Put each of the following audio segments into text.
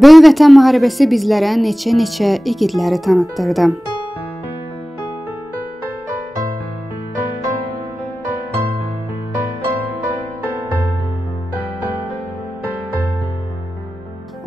Böyük Vətən müharibəsi bizlərə neçə-neçə igidləri tanıtdırdı.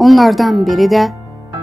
Onlardan biri də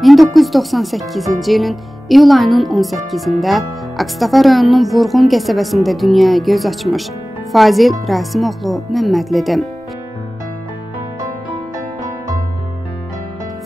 1998-ci ilin iyul ayının 18-də Ağstafa rayonunun Vurğun qəsəbəsində dünyaya göz açmış Fazil Rasimoğlu Məmmədlidir.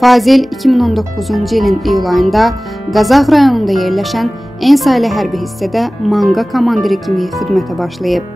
Fazil 2019-cu ilin iyul ayında Qazax rayonunda yerləşən Ensaylı hərbi hissədə manqa komandiri kimi xidmətə başlayıb.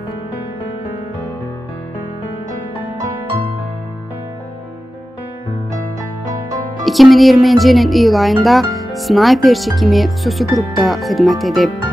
2020-ci ilin iyul ayında snayperçi kimi xüsusi qrupda xidmət edib.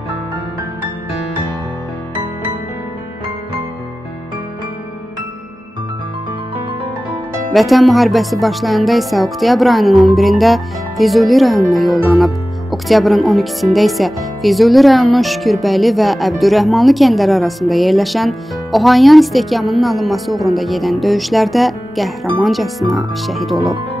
Vətən müharibəsi başlayanda isə oktyabr ayının 11-də Füzuli rayonuna yollanıb. Oktyabrın 12-sində isə Füzuli rayonunun Şükürbəyli və Əbdürrəhmanlı kəndləri arasında yerləşən Ohanyan istehkamının alınması uğrunda gedən döyüşlərdə qəhrəmancasına şəhid olub.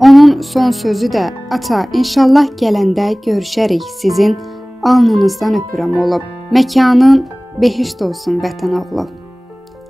Onun son sözü də "Ata, inşallah gələndə görüşərik. Sizin alnınızdan öpürəm" olub. Məkanın behişt olsun vətən oğlu.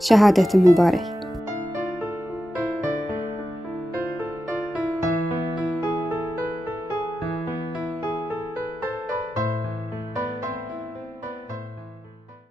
Şəhadəti mübarək.